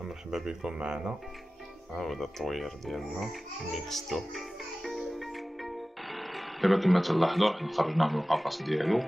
مرحبا بكم معنا. هذا الطوير ديالنا. mixto دابا كما تلاحظوا راح خرجناه من القفص ديالو.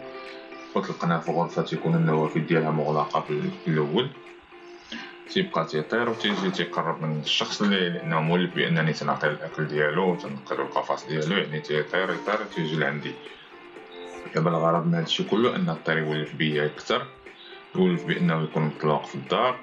وطلقناه في غرفة تيكون النوافذ ديالها مغلقة في الأول. تيبقى تيطير وتيجي تيقرب من الشخص اللي لأنه مولف بأنني تنعطيه الأكل ديالو وتنقلو القفص ديالو. يعني تيطير يطير تيجي لعندي. دابا الغرض من هادشي كله أن الطير يولف بيا أكثر. يولف بأنه يكون مطلوق في الدار.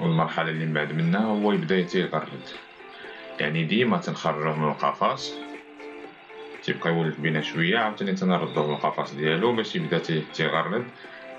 والمرحلة اللي من بعد منها هو يبدأ تيغرد يعني ديما تنخرجوه من القفص تيبقى يولف بينا شوية عاوتاني تنردوه للقفص ديالو باش يبدأ تيغرد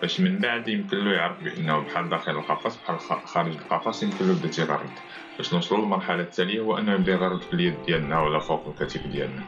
باش من بعد يمكن له يعرف بأنه بحال داخل القفص بحال خارج القفص يمكن له يبدأ تيغرد باش نوصلو للمرحلة التالية هو أنه يبدأ يغرد في اليد ديالنا ولا فوق الكتف ديالنا.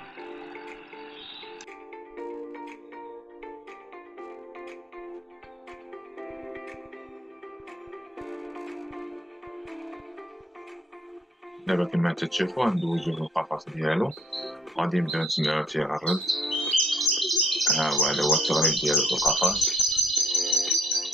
دابا كما تتشوفو غندوزو للقفص ديالو غادي نبداو نتسناو تيغرد ها هو هذا هو التغريد ديالو في القفص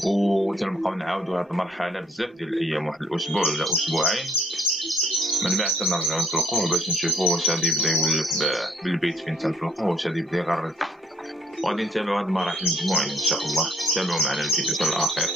و تنبقاو نعاودو هاد المرحلة بزاف ديال الأيام واحد الأسبوع ولا أسبوعين. من بعد تنرجعو نطلقوه باش نشوفو واش غادي يبدا يولف بالبيت فين تنطلقوه واش غادي يبدا يغرد. وغادي نتابعو هاد المراحل مجموعين إن شاء الله. تابعوا معنا الفيديو الاخير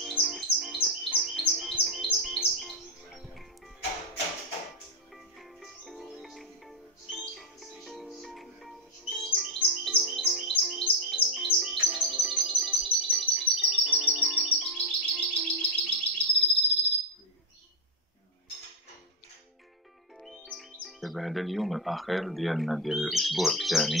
دابا هذا اليوم الأخير ديالنا ديال الأسبوع الثاني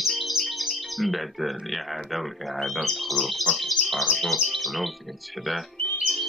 من بعد الإعادة والإعادة دخلوا الفصل خرجوا دخلوا تحداه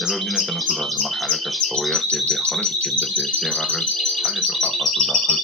دابا بدينا تنوصلوا لهاد المرحلة فاش الطوير تيبدا يخرج تيبدا تيغرد بحال في القفص لداخل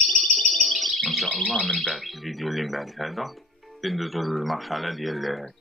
إن شاء الله من بعد الفيديو اللي من بعد هذا ندوزو للمرحلة ديال اللي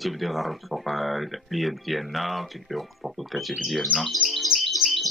تيبدا يغرد فوق اليد ديالنا وتيبدا يوقف فوق الكتف ديالنا.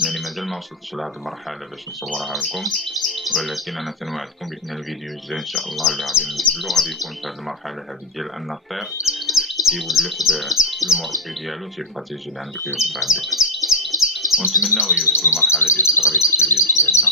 لانني مازال ما وصلتش لهاد المرحلة باش نصورها لكم. ولكن أنا تنوعدكم بان الفيديو الجاي إن شاء الله اللي غادي ننزلو غادي يكون في هذه المرحلة هذه ديال أن الطير تيولف بالمورفي ديالو تيبقى تيجي لعندك ويوقف عندك ونتمناو يوصل المرحله ديال التغريد في اليد ديالنا.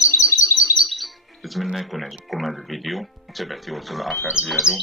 نتمنى يكون عجبكم هذا الفيديو. وتابعتي وصل الآخر ديالو.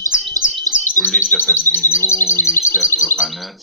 واللي شاف هذا الفيديو يشترك في القناة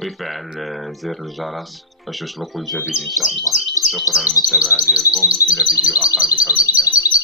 ويفعل زر الجرس باش يوصلو كل جديد إن شاء الله. شكرا للمتابعة ديالكم إلى فيديو آخر. بحول الله.